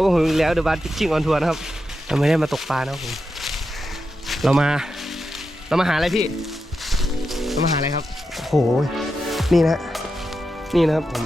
บกับผมอีกแล้วเดอะบัสพิชชิ่งออนทัวร์นะครับ เราไม่ได้มาตกปลานะครับผม เรามา เรามาหาอะไรพี่ เรามาหาอะไรครับ โอ้โห นี่นะ นี่นะครับผม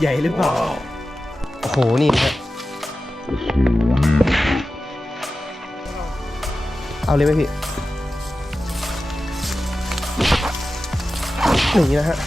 ใหญ่หรือเปล่า โอ้โห นี่นะเอาเลยไหมพี่หนีนะฮะ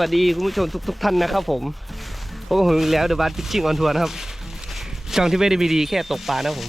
วัสดีคุณผู้ชมทุกทุกๆท่านนะครับผมพบกับผมอีกแล้วเดอะบัสพิชชิ่งออนทัวร์นะครับ ช่องที่ไม่ได้มีดีแค่ตกปลานะครับผม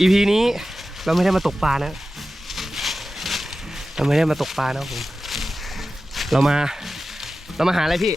EP นี้เราไม่ได้มาตกปลานะ เราไม่ได้มาตกปลานะครับผม เรามา เรามาหาอะไรพี่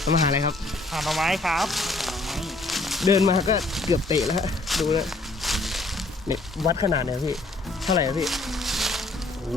เรามาหาอะไรครับ หาหน่อไม้ครับหาหน่อไม้เดินมาก็เกือบเตะแล้วฮะดูนะเนี่ยวัดขนาดเนี่ยพี่ เท่าไหร่อะพี่ โอ้โ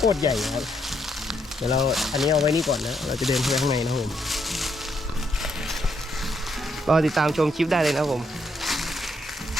คตรใหญ่ครับ เดี๋ยวเราอันนี้เอาไว้นี่ก่อนนะ เราจะเดินเข้าไปข้างในนะครับผมรอติดตามชมคลิปได้เลยนะครับผม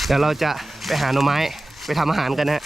เดี๋ยวเราจะไปหาหน่อไม้ไปทำอาหารกันนะฮะ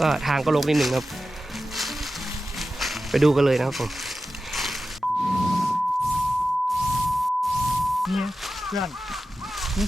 ก็ทางก็ลกนิดหนึ่งครับ ไปดูกันเลยนะครับผมเนี่ยเพื่อนนี่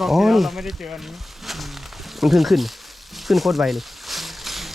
รอบอ๋อที่แล้วนี่เราไม่ได้เจออันนี้ มันเพิ่งขึ้น ขึ้นโคตรไวเลย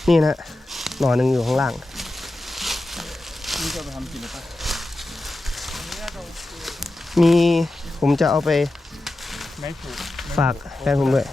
นี่นะ หน่อหนึ่งอยู่ข้างล่างนี่จะไปทำกินหรือเปล่ามีผมจะเอาไปไม่ถูกฝากแฟนผมด้วย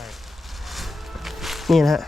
นี่นะฮะ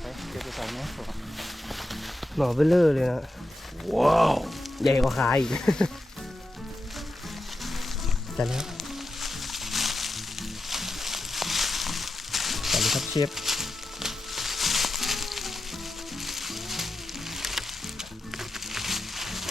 ไปเก็บไปใส่ไหมถูกหน่อเบลเลอร์เลยนะ ว้าว ใหญ่กว่าขาอีกจัดแล้วสวัสดีครับเชฟ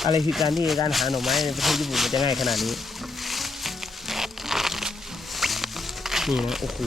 อะไรคือการที่การหาหน่อไม้ในประเทศญี่ปุ่นมันจะง่ายขนาดนี้ นี่นะ โอ้โห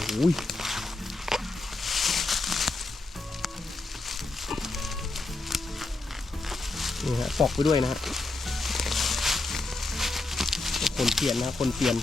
นี่ฮะปอกไปด้วยนะฮะคนเปลี่ยนนะคนเปลี่ยน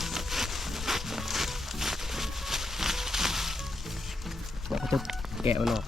เราก็จะแกะมันออก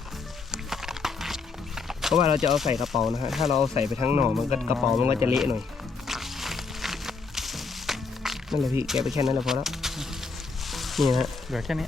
เพราะว่าเราจะเอาใส่กระเป๋านะฮะ ถ้าเราเอาใส่ไปทั้งหน่อมันก็กระเป๋ามันก็จะเละหน่อย นั่นแหละพี่แกะไปแค่นั้นแหละพอแล้ว นี่นะฮะ เหลือแค่นี้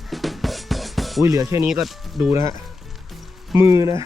อุ้ยเหลือแค่นี้ก็ดูนะฮะ มือนะ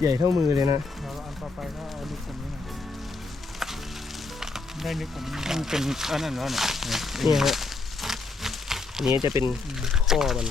ใหญ่เท่ามือเลยนะ แล้วอันต่อไปก็เอาลึกกว่านี้หน่อยได้ลึกกว่านี้มันเป็นอันนั้นแล้วเนี่ยนี่ฮะอันนี้จะเป็นข้อมัน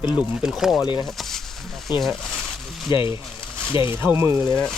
เป็นหลุมเป็นข้อเลยนะฮะ นี่ฮะ ใหญ่ ใหญ่เท่ามือเลยนะ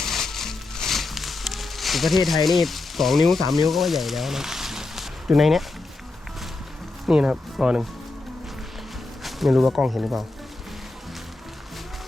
ในประเทศไทยนี่สองนิ้วสามนิ้วก็ว่าใหญ่แล้วนะอยู่ในเนี้ยนี่นะครับรอหนึ่งไม่รู้ว่ากล้องเห็นหรือเปล่า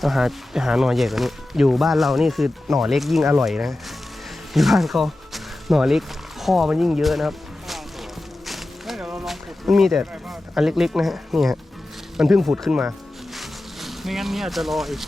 ต้องหาหาหน่อใหญ่กว่านี้ อยู่บ้านเรานี่คือหน่อเล็กยิ่งอร่อยนะอยู่บ้านเขาหน่อเล็กข้อมันยิ่งเยอะนะครับเฮ้ยเดี๋ยวเราลองขุดมันมีแต่ได้ว่าอันเล็กๆนะฮะนี่ฮะมันเพิ่งผุดขึ้นมา ไม่งั้นเนี่ยจะรออีก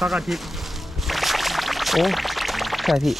สักอาทิตย์ โอ้ใช่พี่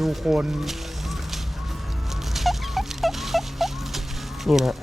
ดูโคนนี่นะฮะ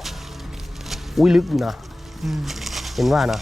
อุ้ยลึกอยู่นะอืมเห็นว่านะ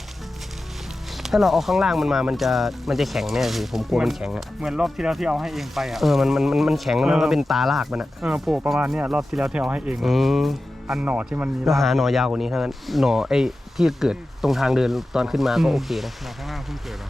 ถ้าเราเอาข้างล่างมันมา มันจะ มันจะแข็งแน่พี่ผมกลัวมันแข็งอะเหมือนรอบที่แล้วที่เอาให้เองไปอะเออ มัน มัน มันมันแข็งแล้วมันเอก็อเป็นตาลากมันอะเออโผล่ประมาณเนี้ยรอบที่แล้วที่เอาให้เอง อืมอันหน่อที่มันมีเราหารกหน่อยาวกว่านี้ทั้งนั้น หน่อไอ้ที่เกิดตรงทางเดินตอนขึ้นมาก็อืมโอเคนะ หน่อข้างล่างเพิ่งเกิดเหรอ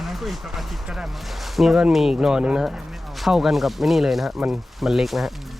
อันนั้นก็อีกสักอาทิตย์ก็ได้มั้งนี่ก็มีอีกหน่อหนึ่งนะฮะ ยังไม่เอาเท่ากันกับไอ้นี่เลยนะฮะ มันมันเล็กนะฮะ อืม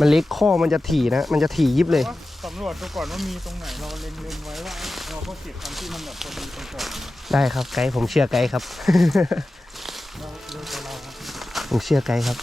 มันเล็กข้อมันจะถี่นะมันจะถี่ยิบเลยว่าสำรวจดูก่อนว่ามีตรงไหนเราเล็งๆไว้ว่าเราก็เก็บอันที่มันแบบพอดีไปก่อนได้ครับไกด์ผมเชื่อไกด์ครับ เราเลือกตัวเราครับผมเชื่อไกด์ครับ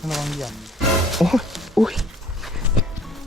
ระวังเหยียบอุ้ย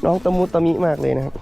น้องตะมุตะมิมากเลยนะครับ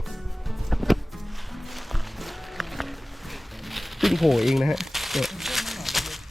พิ่งโผล่เองนะฮะเนี่ย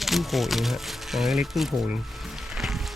เพิ่งโผล่เองฮะน้อยเล็กเพิ่งโผล่เอง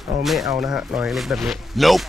เราไม่เอานะฮะน้อยเล็กแบบนี้ Nope.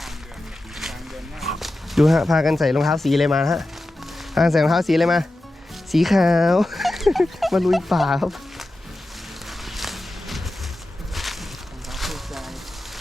กลางเดือนหน้าดูฮะพากันใส่รองเท้าสีอะไรมานะฮะพากันใส่รองเท้าสีอะไรมา สีขาว มาลุยป่าครับ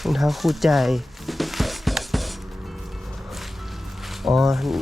รองเท้าคู่ใจโอ้อ๋อ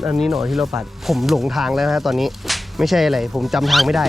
อันนี้หน่อที่เราปัด ผมหลงทางแล้วนะตอนนี้ ไม่ใช่อะไร ผมจำทางไม่ได้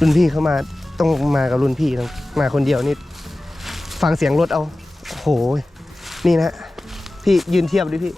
รุ่นพี่เขามาต้องมากับรุ่นพี่ต้องมาคนเดียวนี่ฟังเสียงรถเอาโอ้โห นี่นะฮะพี่ยืนเทียบดิพี่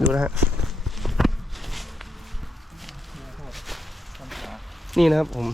ดูนะฮะนี่นะครับผม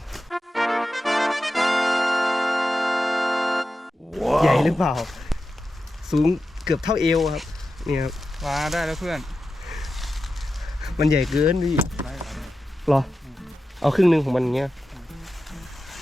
ใหญ่หรือเปล่า สูงเกือบเท่าเอวครับ นี่ครับมาได้แล้วเพื่อน มันใหญ่เกินพี่ได้แล้วรอ เอาครึ่งหนึ่งของมันอย่างเงี้ย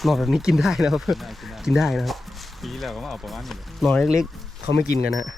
หน่อแบบนี้กินได้นะครับ ได้กินได้กินได้นะครับปีแล้วก็มาเอาประมาณนี้เลยหน่อเล็กๆเขาไม่กินกันนะฮะ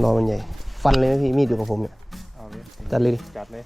หน่อมันใหญ่ ฟันเลยไหมพี่มีดอยู่กับผมเนี่ยเอาเลยจัดเลยดิจัดเลย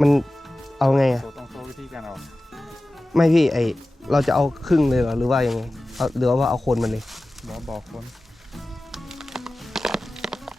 มันเอาไงอะโซต้องโซวิธีการเอาไม่พี่ไอเราจะเอาครึ่งเลยเหรอหรือว่ายังไงเอาหรือว่าเอาโคนมันเลยบอกบอกคน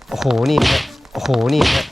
โอ้โหนี่นะฮะโอ้โหนี่นะฮะ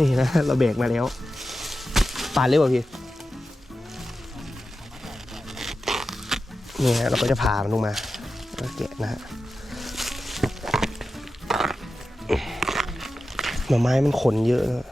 นี่นะ เราเบรกมาแล้วปาดเลยว่ะพี่นี่ฮะเราก็จะผ่ามันลงมาแล้วแกะนะฮะหน่อไม้มันขนเยอะนะ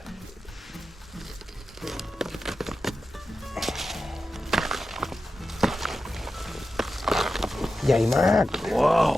ใหญ่มาก ว้าว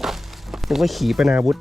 นึกว่าขี่ปนาวุธ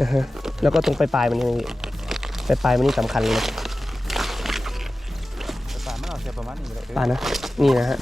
อ่าฮะแล้วก็ตรงปลายๆมันนี่พี่ปลายๆมันนี่สำคัญเลยนะแต่ปลาไม่เอาเสียประมาณนี้เลยปลานะนี่นะฮะ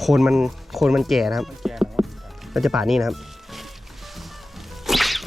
โคนมันโคนมันแก่นะครับไม่แก่นะครับเราจะป่าดนี่นะครับ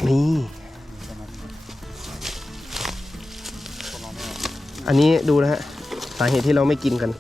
นี่ประมาณนี้ประมาณนี้อันนี้ดูนะฮะสาเหตุที่เราไม่กินกัน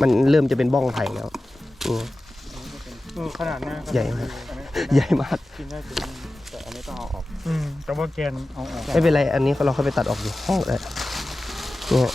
มันเริ่มจะเป็นบ้องไผ่แล้วอืมเออขนาดนี้ใหญ่มากอันนี้ใหญ่มากกินได้ อืมแต่ว่าแกนเอาออกไม่เป็นไร อันนี้เราค่อยไปตัดออกอยู่ห้องเลยนี่ฮะ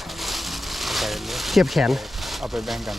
ไปเลยเทียบแขน เอาไปแบ่งกัน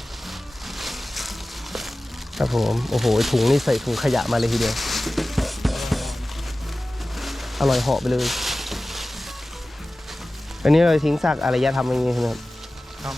ครับผม โอ้โห ถุงนี่ใส่ถุงขยะมาเลยทีเดียว อร่อยเหาะไปเลย อันนี้เราทิ้งซากอารยธรรมอย่างงี้ใช่ไหมครับครับ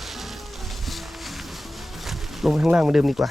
ลงไปข้างล่างเหมือนเดิมดีกว่า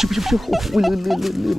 ชุบชุบชุบโอ้ยลื่นลื่นลื่นลื่น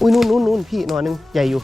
อุ้ยนู่นนู่นนู่นพี่หนอนหนึงใหญ่อยู่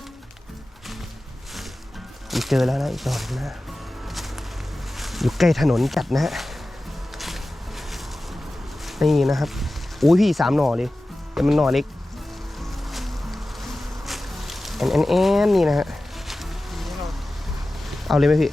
ผมเจอแล้วนะอีกหนอนหนึ่งนะ อยู่ใกล้ถนนจัดนะฮะนี่นะครับอุ้ยพี่สามหน่อเลยแต่มันหน่อเล็กแอนแอนแอนนี่นะฮะเอาเลยไหมพี่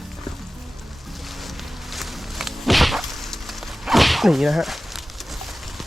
นี่นะฮะ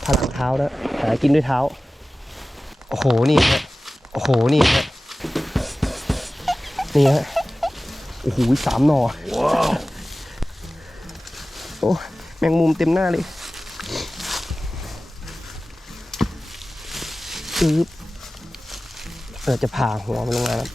พลังเท้านะหากินด้วยเท้า โอ้โห นี่ฮะ โอ้โห นี่ฮะ นี่ฮะ โอ้โหสามหน่อโอ้แมงมุมเต็มหน้าเลยอึ๊บเราจะผ่าหัวมันลงมาครับ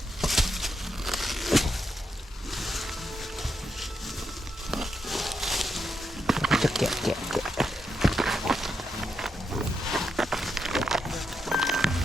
จะแกะแกะแกะ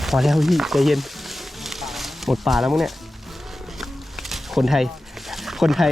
พอแล้วพี่ใจเย็น หมดป่าแล้วมั้งเนี่ย คนไทย คนไทย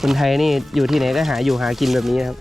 คนไทยนี่อยู่ที่ไหนก็หาอยู่หากินแบบนี้นะครับ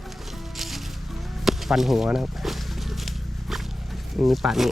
ฟันหัวนะครับนี่ปานี่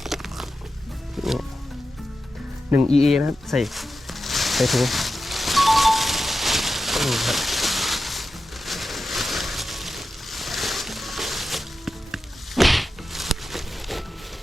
หนึ่ง EA นะครับ ใส่ ใส่ถุง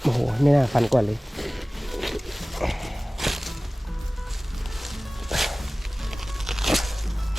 โอ้โห ไม่น่าฟันก่อนเลย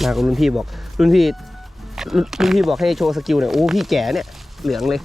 มากับรุ่นพี่บอก รุ่นพี่รุ่นพี่บอกให้โชว์สกิลหน่อยโอ้พี่แก่เนี่ยเหลืองเลย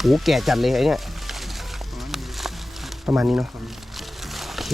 โอ้แก่จัดเลยไอ้เนี่ยประมาณนี้เนาะโอเค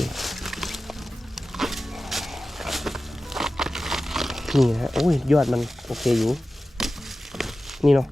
นี่นะฮะโอ้ยยอดมันโอเคอยู่ นี่เนาะ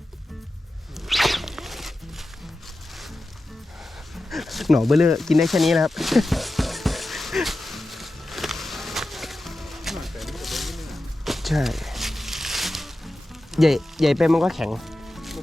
หน่อเบลเลอร์กินได้แค่นี้นะครับ ใช่ ใหญ่ใหญ่ไปมันก็แข็ง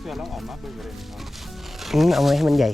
เพื่อนเราออกมาเบิ่งเลยเนาะอืมเอาไว้ให้มันใหญ่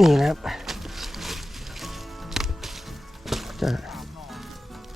นี่นะครับจะ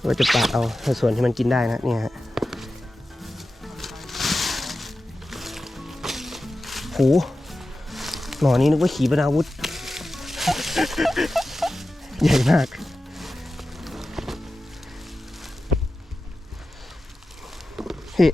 ว่าจะปาดเอาส่วนที่มันกินได้นะเนี่ยฮะโหหนอนี้นึกว่าขีปนาวุธ ใหญ่มากพี่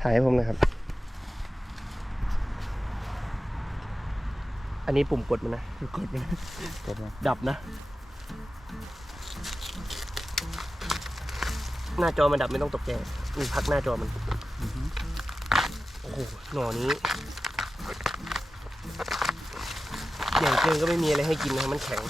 ถ่ายให้ผมหนะครับ อันนี้ปุ่มกดมันนะกดไปกดมาดับนะ หน้าจอมันดับไม่ต้องตกใจมีพักหน้าจอมันโอ้โหหน่อนี้อย่างเกินก็ไม่มีอะไรให้กินนะครับมันแข็ง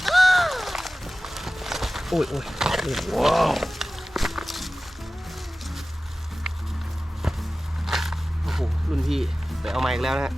โอ้ยโอ้ยว้าวโอ้โหรุ่นพี่ไปเอาไมาอีกแล้วนะฮะ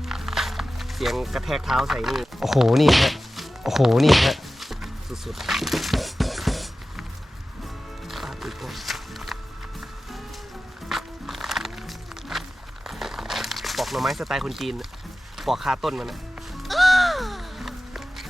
เสียงกระแทกเท้าใส่นี่ โอ้โห นี่ฮะ โอ้โห นี่ฮะ สุดๆปาดอีกนะปอกหน่อไม้สไตล์คนจีนน่ะปอกคาต้นมันนะ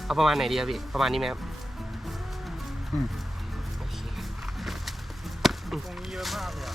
เอาประมาณไหนดีครับพี่ ประมาณนี้ไหมครับโอเคตรงนี้เยอะมากเลยอะ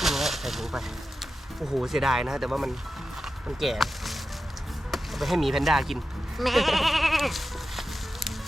นี่ฮะใส่ถุงไป โอ้โห เสียดายนะแต่ว่ามัน มันแก่นะเอา ไปให้หมีแพนด้ากิน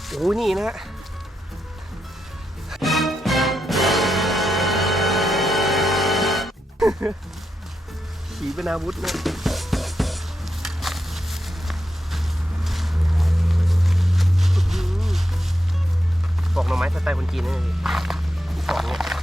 โอ้โหนี่นะฮะขีปนาวุธนะอื้อหือปอกหน่อไม้สไตล์คนจีนนี่เลยปอกเนี่ย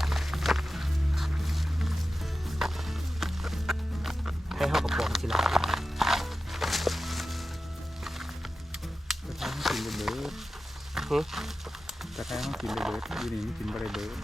นเลยเบิร์ดยีนี่มันกินบะไรเบิร์ด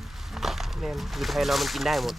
แน่นอยู่ไทยเรามันกินได้หมด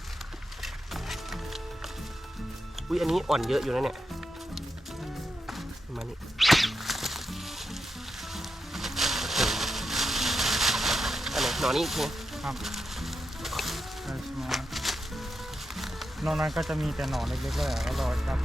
อุ้ยอันนี้อ่อนเยอะอยู่นะเนี่ยประมาณนี้อันไหนหนอนนี่อีกทีนะใช่ไหมนอกนั้นก็จะมีแต่หนอนเล็กๆเลยอะแล้วเราครับ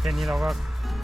แค่นี้เราก็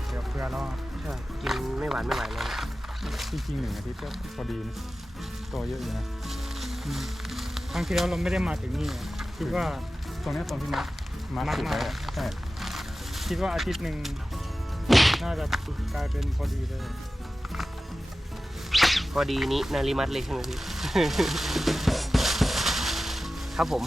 เดี๋ยวเพื่อแล้วอะใช่ กินไม่หวานไม่ไหวเลยจริงๆหนึ่งอาทิตย์ก็พอดีนะ ตัวเยอะอยู่นะอืมครั้งที่แล้วเราไม่ได้มาถึงนี่ไงคิดว่าตรงเนี้ยตรงที่มามานักมากใช่คิดว่าอาทิตย์หนึ่งน่าจะกลายเป็นพอดีเลยพอดีนี้นาริมัดเลยใช่ไหมพี่ ครับผม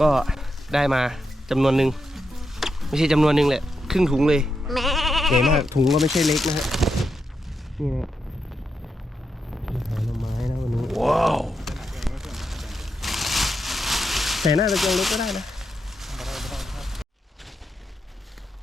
ก็ได้มาจำนวนหนึ่ง ไม่ใช่จำนวนหนึ่งแหละ ครึ่งถุงเลยใหญ่มากถุงก็ไม่ใช่เล็กนะฮะ นี่นะมาหาหน่อไม้นะวันนี้ว้าวแต่หน้าตะเกียงเล็กก็ได้นะ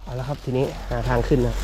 เอาละครับทีนี้หาทางขึ้นนะ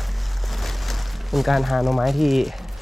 เป็นการหาหน่อไม้ที่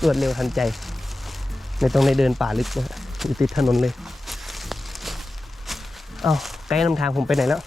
รวดเร็วทันใจไม่ต้องได้เดินป่าลึกนะฮะอยู่ติดถนนเลย เอ้าไกด์นำทางผมไปไหนแล้ว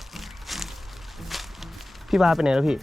พี่บาไปไหนแล้วพี่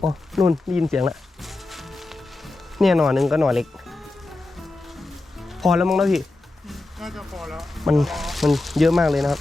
โอ้นู่นได้ยินเสียงแล้ว เนี่ยหน่อหนึ่งก็หน่อเล็ก พอแล้วมั้งแล้วพี่ น่าจะพอแล้วมันมันเยอะมากเลยนะครับ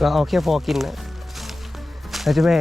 เราเอาแค่พอกินนะเราจะไม่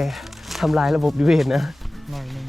ทำลายระบบนิเวศนะ หน่อยหนึง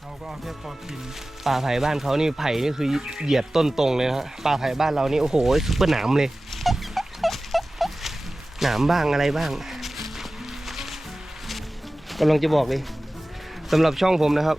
เราก็เอาแค่พอกินป่าไผ่บ้านเขานี่ไผ่นี่คือเหยียบต้นตรงเลยนะฮะป่าไผ่บ้านเรานี่โอ้โหซุปเปอร์หนามเลย หนามบ้างอะไรบ้างกำลังจะบอกเลย สำหรับช่องผมนะครับ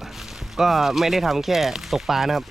ก็ไม่ได้ทำแค่ตกปลานะครับ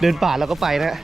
เดินป่าเราก็ไปนะ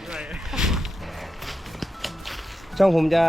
ช่องผมจะ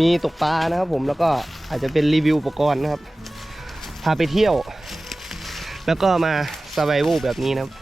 มีตกปลานะครับ ผมแล้วก็อาจจะเป็นรีวิวอุปกรณ์นะครับ พาไปเที่ยว แล้วก็มาสไ i เว l แบบนี้นะครับ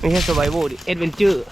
ไม่ใช่สไ i เว l ดิเอดเวนเจอร์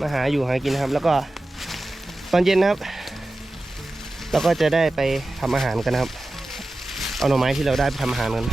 มาหาอยู่หากินนะครับ แล้วก็ตอนเย็นนะครับเราก็จะได้ไปทำอาหารกันนะครับ เอาหน่อไม้ที่เราได้ไปทำอาหารกัน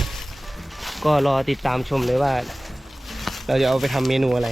ก็รอติดตามชมเลยว่า เราจะเอาไปทำเมนูอะไร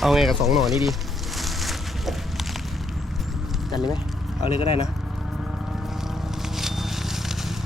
เอาไงกับสองหน่อนี้ดีตัดเลยไหมเอาเลยก็ได้นะ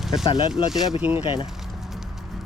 แต่ตัดแล้วเราจะได้เอาไปทิ้งไกลๆนะ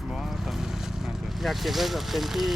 บอกว่าตอนนี้น่าจะอยากเก็บไว้แบบเป็นที่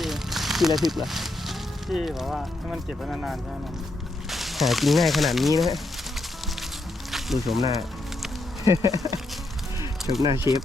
ทีละสิบเหรอที่แบบว่าให้มันเก็บไว้นานๆใช่ไหมมันหากินง่ายขนาดนี้นะฮะดูโฉมหน้า โฉมหน้าเชฟ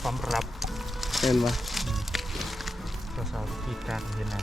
ความลับเป็นวะสาวๆที่การเรียนนะ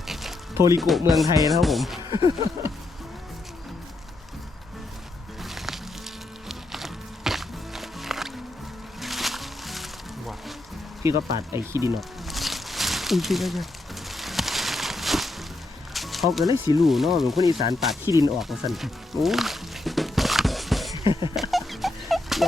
โทริโกะเมืองไทยนะครับผม ว้าพี่ก็ปาดไอ้ขี้ดินออกอุ้ยพี่ก็จะเขาก็เลยสีรู้เนาะเป็นคนอีสานปาดขี้ดินออกมาสั่นโอ้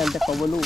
ยันจะเขาบ่รู้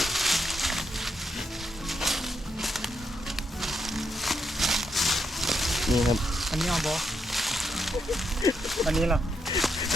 นี่ครับอันนี้เอาบออันนี้ล่ะ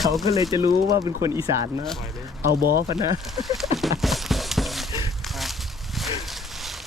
เขาก็เลยจะรู้ว่าเป็นคนอีสานนะ ปล่อยเลยเอาบอฟันนะ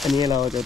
อันนี้เราจะ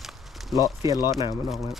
เลาะเสียนเลาะหนามมันออกนะ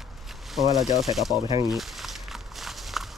เพราะว่าเราจะเอาใส่กระเป๋าไปทางนี้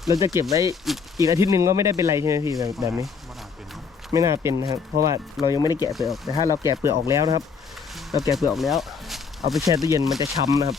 เราจะเก็บไว้อีกอีกอาทิตย์หนึ่งก็ไม่ได้เป็นไรใช่ไหมพี่แบบแบบนี้ว่าน่าเป็น ไม่น่าเป็นนะครับ เพราะว่าเรายังไม่ได้แกะเปลือกออกแต่ถ้าเราแกะเปลือกออกแล้วนะครับ เราแกะเปลือกออกแล้ว เอาไปแช่ตู้เย็นมันจะช้ำนะครับ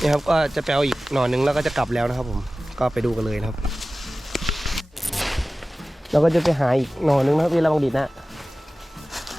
นี่ครับก็จะแปลอีกหน่อหนึ่งแล้วก็จะกลับแล้วนะครับ ผมก็ไปดูกันเลยนะครับเราก็จะไปหาอีกหน่อหนึ่งนะครับพี่ระวังดิดนะ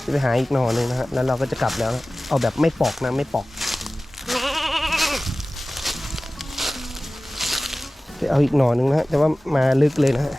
จะไปหาอีกหน่อหนึ่งนะฮะแล้วเราก็จะกลับแล้วนะเอาแบบไม่ปอกนะไม่ปอกจะเอาอีกหน่อหนึ่งนะฮะแต่ว่ามาลึกเลยนะฮะ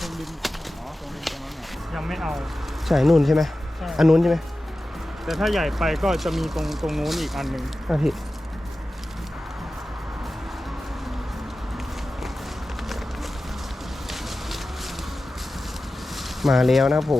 ตรงริมอ๋อตรงริมตรงนั้นน่ะยัง ไม่เอา ใช่นู่นใช่ไหมใช่อันนู้นใช่ไหมแต่ถ้าใหญ่ไปก็จะมีตรงตรงนู้นอีกอันหนึ่งอะพี่มาแล้วนะครับผ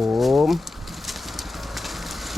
ม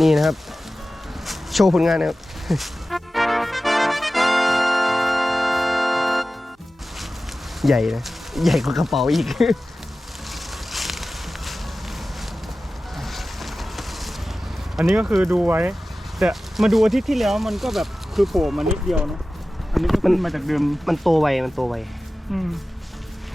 นี่นะครับ โชว์ผลงานนะครับ ใหญ่นะ ใหญ่กว่ากระเป๋าอีก อันนี้ก็คือดูไว้ แต่มาดูอาทิตย์ที่แล้วมันก็แบบคือโผล่มานิดเดียวเนาะอันนี้ก็ขึ้นมาจากเดิมมันโตไวมันโตไวอืม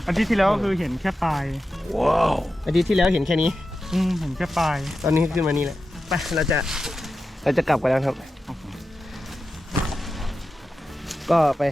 อาทิตย์ที่แล้วก็คือเห็นแค่ปลายอาทิตย์ที่แล้วเห็นแค่นี้ อืมเห็นแค่ปลาย ตอนนี้ขึ้นมานี่แหละไปเราจะเราจะกลับกันแล้วครับ ก็ไป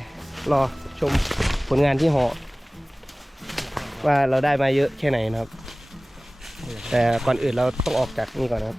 รอชมผลงานที่หอ ว่าเราได้มาเยอะแค่ไหนนะครับ แต่ก่อนอื่นเราต้องออกจากนี่ก่อนนะครับ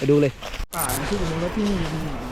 ไปดูเลย ป่าที่อยู่ในรถที่นี่มีหนัง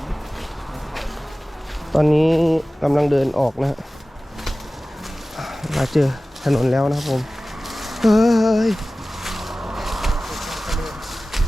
ตอนนี้กำลังเดินออกนะฮะมาเจอถนนแล้วนะครับผม เฮ้ย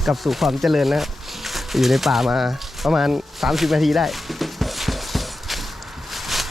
กลับสู่ความเจริญนะฮะอยู่ในป่ามาประมาณ 30 นาทีได้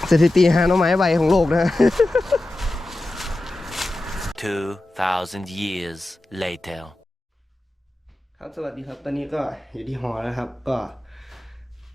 สถิติหาหน่อไม้ใบของโลกนะฮะ2,000 years later. ครับสวัสดีครับ ตอนนี้ก็อยู่ที่หอแล้วครับ ก็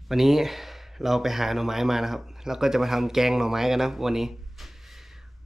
วันนี้เราไปหาหน่อไม้มานะครับ แล้วก็จะมาทำแกงหน่อไม้กันนะวันนี้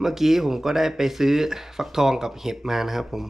เมื่อกี้ผมก็ได้ไปซื้อฟักทองกับเห็ดมานะครับ ผม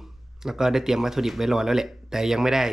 แล้วก็ได้เตรียมวัตถุดิบไว้รอแล้วแหละ แต่ยังไม่ได้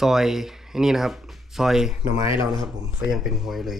ซอยไอ้นี่นะครับ ซอยหน่อไม้เรานะครับ ผมก็ยังเป็นหวยเลย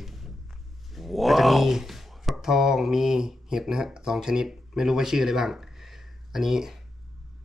ก็จะมีฟักทองมีเห็ดนะฮะสองชนิด ไม่รู้ว่าชื่ออะไรบ้าง อันนี้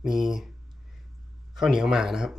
มี ข้าวเหนียวมานะครับ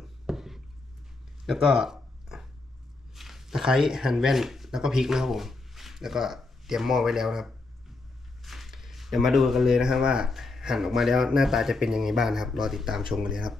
แล้วก็ตะไคร้หั่นแว่นแล้วก็พริกนะครับผม แล้วก็เตรียมหม้อไว้แล้วครับ เดี๋ยวมาดูกันเลยนะครับว่าหั่นออกมาแล้วหน้าตาจะเป็นยังไงบ้างครับ รอติดตามชมกันเลยครับ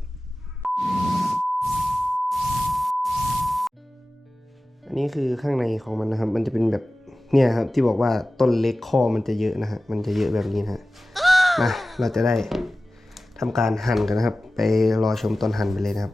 อันนี้คือข้างในของมันนะครับ มันจะเป็นแบบเนี่ยครับที่บอกว่าต้นเล็กข้อมันจะเยอะนะฮะ มันจะเยอะแบบนี้นะฮะ มา เราจะได้ ทำการหั่นกันนะครับ ไปรอชมตอนหั่นไปเลยนะครับ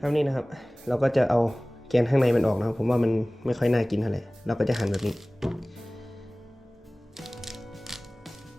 ครับนี่นะครับ เราก็จะเอาแกนข้างในมันออกนะครับ ผมว่ามันไม่ค่อยน่ากินเท่าไหร่เราก็จะหั่นแบบนี้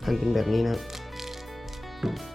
หั่นเป็นแบบนี้นะครับ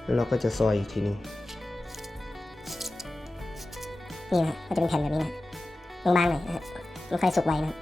แล้วเราก็จะซอยอีกทีหนึงนี่นะก็จะเป็นแผ่นแบบนี้นะบางๆหน่อยนะฮะไม่ค่อยสุกไวนะครับ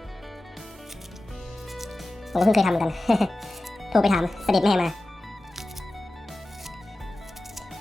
ผมก็เพิ่งเคยทำเหมือนกัน โทรไปถามเสด็จแม่มา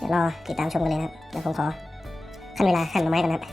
ดี๋ยวรอติดตามชมกันเลยนะครับเดี๋ยวผมขอขั้นเวลาขั้นไม้กันนะครับ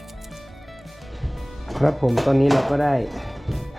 ครับผมตอนนี้เราก็ได้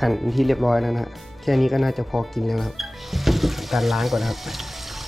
หั่นเป็นที่เรียบร้อยแล้วนะฮะแค่นี้ก็น่าจะพอกินแล้วครับทำการล้างก่อนนะครับ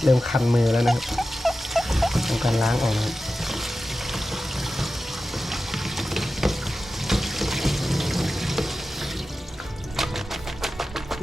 เริ่มคันมือแล้วนะครับทำการล้างออกนะครับ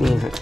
นี่ฮะ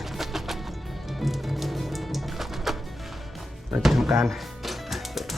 เราจะทำการ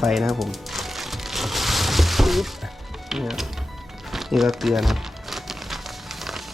ไฟนะครับผมปึ๊บนี่ครับนี่ก็เกลือนะครับ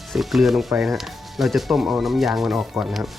ใส่เกลือลงไปนะฮะเราจะต้มเอาน้ำยางมันออกก่อนนะครับ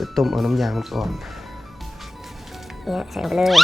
จะต้มเอาน้ำยางมันก่อนเนี่ยใส่ลงไปเลย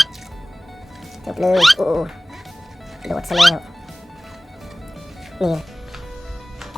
จบเลยโอ้โหโดดซะแล้วนี่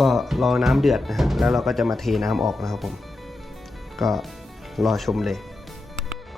ก็รอน้ำเดือดนะฮะแล้วเราก็จะมาเทน้ำออกนะครับผม ก็รอชมเลย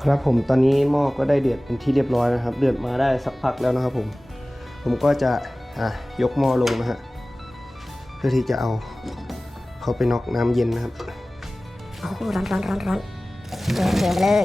ครับผมตอนนี้หม้อก็ได้เดือดเป็นที่เรียบร้อยนะครับ เดือดมาได้สักพักแล้วนะครับผม ผมก็จะอะยกหม้อลงนะฮะเพื่อที่จะเอาเขาไปน็อกน้ำเย็นนะครับโอ้โหร้อนร้อนร้อนร้อนเนี่ยเทไปเลย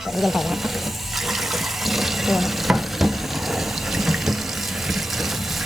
เดี๋ยวเย็นใส่นะนี่ครับ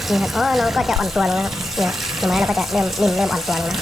นี่ครับอ๋อน้องก็จะอ่อนตัวลงนะครับเนี่ยหน่อไม้เราก็จะเริ่มนิ่มเริ่มอ่อนตัวลงนะ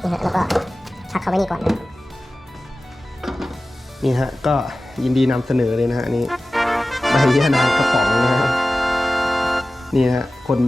นี่ฮะแล้วก็ พักเขาไว้นี่ก่อนนะนี่ฮะก็ยินดีนำเสนอเลยนะฮะนนี้ใบยะนางกระป๋องนะฮะนี่ฮะคน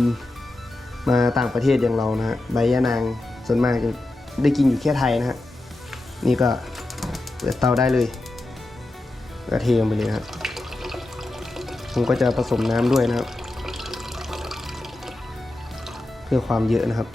มาต่างประเทศอย่างเรานะฮะใบยะนางส่วนมากจะได้กินอยู่แค่ไทยนะฮะนี่ก็เปิดเตาได้เลยกระเทียมไปเลยครับผมก็จะผสมน้ำด้วยนะครับ เพื่อความเยอะนะครับ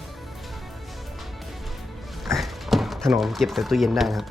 ถนอมเก็บใส่ตู้เย็นได้นะครับ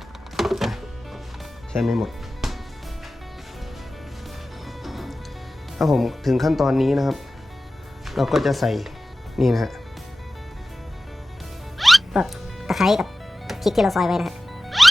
ใช้ไม่หมดถ้าผมถึงขั้นตอนนี้นะครับ เราก็จะใส่นี่นะฮะพวกตะไคร้กับพริกที่เราซอยไว้นะฮะ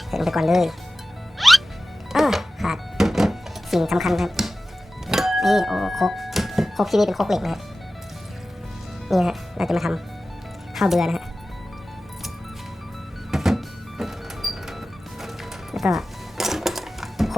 ใส่ลงไปก่อนเลยอ้อขาดสิ่งสำคัญครับนี่โอ้โครกโครกที่นี่เป็นโครกเหล็กนะฮะนี่ฮะเราจะมาทำข้าวเบื่อนะฮะ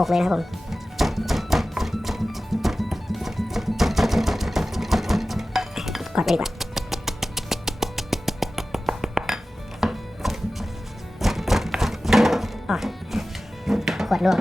กเลยนะครับผมกดไปดีกว่าอ๋อขวดร่วง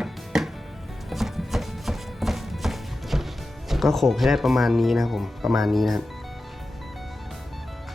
ก็โขลกให้ได้ประมาณนี้นะครับผมประมาณนี้นะครับ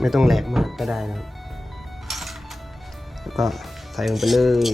ไม่ต้องแหลกมากก็ได้นะครับ แล้วก็ใส่ลงไปเลย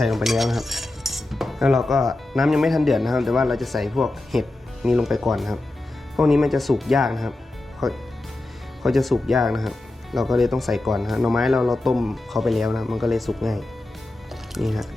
ส่ลงไปแล้วนะครับ แล้วเราก็น้ำยังไม่ทันเดือดนะครับ แต่ว่าเราจะใส่พวกเห็ดนี้ลงไปก่อนนะครับ พวกนี้มันจะสุกยากนะครับเขาเขาจะสุกยากนะครับ เราก็เลยต้องใส่ก่อนนะครับหน่อไม้เราเราต้มเขาไปแล้วนะ มันก็เลยสุกง่าย นี่นะ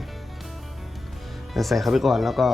เราใส่เขาไปก่อนแล้วก็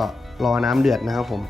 รอน้ำเดือดนะครับผม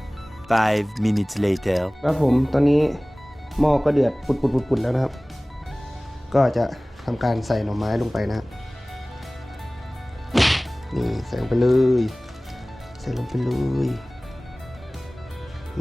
Five minutes later. ครับผมตอนนี้หม้อก็เดือดปุดปุดปุดปุดแล้วนะครับ ก็จะทำการใส่หน่อไม้ลงไปนะครับ นี่ใส่ลงไปเลย ใส่ลงไปเลย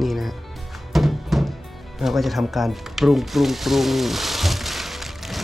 นี่นะเราก็จะทำการปรุงปรุงปรุง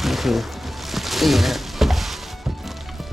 นี่คือนี่นะ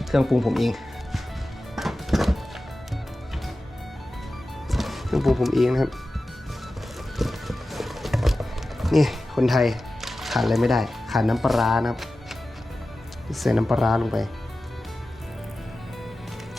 เครื่องปรุงผมเองเครื่องปรุงผมเองนะครับ นี่คนไทยขาดอะไรไม่ได้ ขาดน้ำปลาร้านะครับใส่น้ำปลาร้าลงไป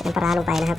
น้ำปลาลงไปนะครับ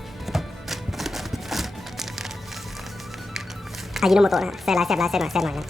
อายิโนโมโตะนะฮะใส่ลายแซ่บลายใส่หน่อยแซ่บหน่อยนะ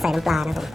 ใส่น้ำปลานะครับผม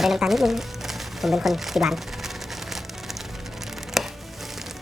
ใส่น้ำตาลนิดนึงผมเป็นคนติดหวาน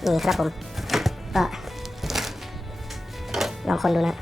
นี่ครับผมก็ลองคนดูนะ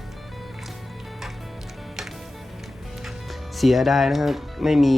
เสียดายนะครับ ไม่มี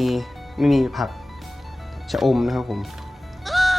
ไม่มีผักชะอมนะครับผม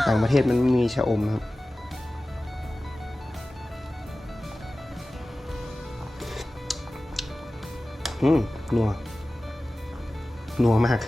ต่างประเทศมันไม่มีชะอมนะครับ อืมนัว นัวมาก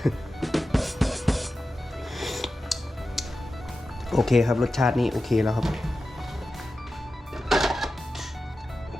โอเคครับ รสชาตินี่โอเคแล้วครับ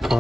ก็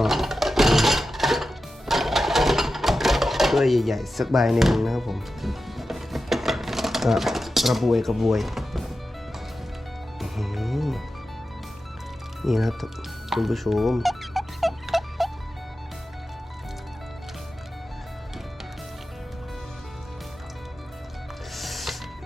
บใหญ่ๆ สักใบหนึ่งนะครับผม ก็กระบวยกระบวย นี่นะครับคุณผู้ชม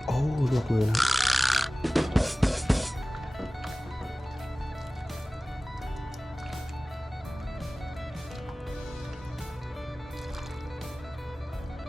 โอ้ลวกมือนะ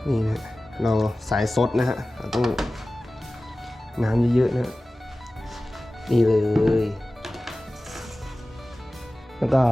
นี่นะเราสายซดนะฮะ เราต้องน้ำเยอะๆนะ นี่เลย แล้วก็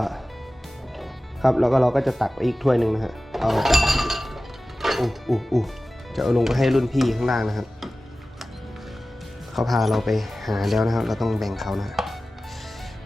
ครับแล้วก็เราก็จะตักไปอีกถ้วยหนึ่งนะฮะเอาอู้อู้อู้จะเอาลงไปให้รุ่นพี่ข้างล่างนะครับเขาพาเราไปหาแล้วนะครับ เราต้องแบ่งเขานะ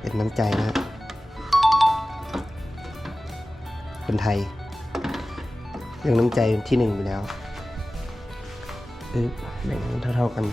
เป็นน้ำใจนะครับคนไทยเรื่องน้ำใจที่หนึ่งอยู่แล้วแบ่งเท่าๆกัน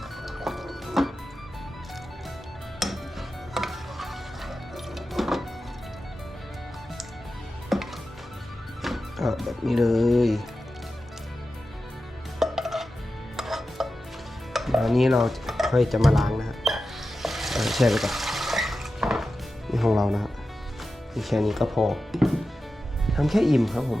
อิ่มครับผม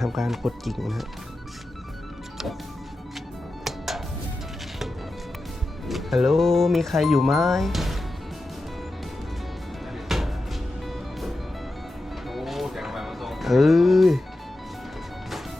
ทำการกดจริงนะฮะฮัลโหลมีใครอยู่ไหมโอ้เสียงแบบมาส่งเอ้ย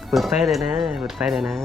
เปิดไฟเลยนะ เปิดไฟเลยนะ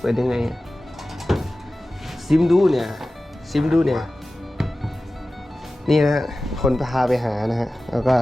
เปิดยังไงอะซิมดูเนี่ย ซิมดูเนี่ย นี่นะฮะคนพาไปหานะฮะ แล้วก็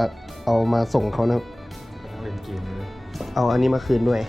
เอามาส่งเขานะ เอาอันนี้มาคืนด้วย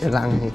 จะล้างให้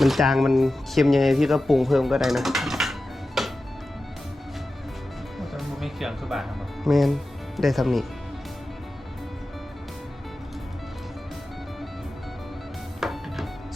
มันจางมันเค็มยังไงพี่ก็ปรุงเพิ่มก็ได้นะจะไม่เครื่องคือบาทครับแมนได้ทำนี่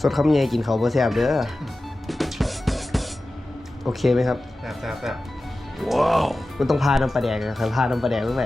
สดคำใหญ่กินเขาวบ่แซ่บเด้อโอเคไหมครับแซ่บแซ่บแซ่บมันต้องพาน้ำปลาแดกนะครับพาน้ำปลาแดกเข้าไป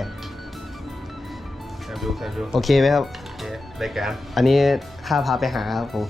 แซ่บดูแซ่บดูโอเคไหมครับ โอเครายการอันนี้ข้าพาไปหาครับผม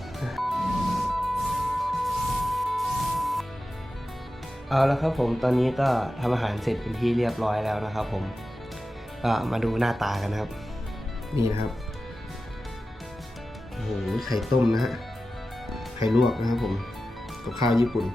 เอาแล้วครับผมตอนนี้ก็ทำอาหารเสร็จเป็นที่เรียบร้อยแล้วนะครับผมก็มาดูหน้าตากันนะครับ นี่นะครับโอ้โหไข่ต้มนะฮะไข่ลวกนะครับผมกับข้าวญี่ปุ่น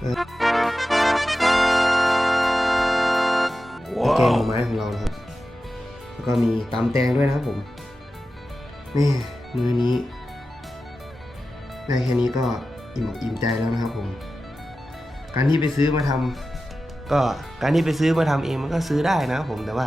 เออแกงหน่อไม้ของเรานะครับแล้ว ก็มีตำแตงด้วยนะครับผม นี่มือนี้ได้แค่นี้ก็อิ่มอกอิ่มใจแล้วนะครับผม การที่ไปซื้อมาทำก็การที่ไปซื้อมาทำเองมันก็ซื้อได้นะครับผมแต่ว่า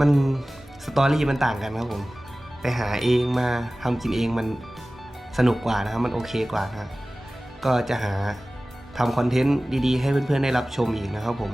มันสตอรี่มันต่างกันนะครับผม ไปหาเองมาทำกินเองมันสนุกกว่านะครับ มันโอเคกว่านะก็จะหาทำคอนเทนต์ดีๆ ให้เพื่อนๆได้รับชมอีกนะครับผม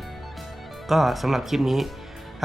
ก็สำหรับคลิปนี้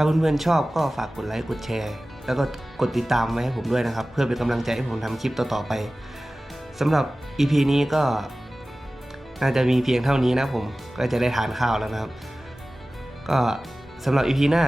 ถ้าเพื่อนๆชอบก็ฝากกดไลค์กดแชร์ แล้วก็กดติดตามไว้ให้ผมด้วยนะครับ เพื่อเป็นกำลังใจให้ผมทำคลิปต่อๆไปสำหรับ EP นี้ก็น่าจะมีเพียงเท่านี้นะผมก็จะได้ทานข้าวแล้วนะครับ ก็สำหรับ EP หน้า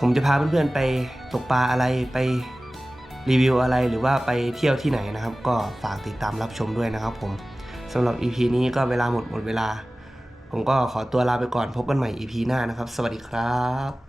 ผมจะพาเพื่อนๆไปตกปลาอะไรไปรีวิวอะไรหรือว่าไปเที่ยวที่ไหนนะครับ ก็ฝากติดตามรับชมด้วยนะครับผมสำหรับ EP นี้ก็เวลาหมดหมดเวลา ผมก็ขอตัวลาไปก่อนพบกันใหม่ EP หน้านะครับ สวัสดีครับ